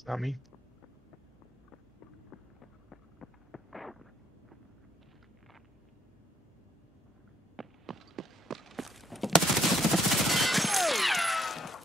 It's not me.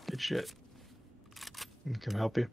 Good shit. Can I help you?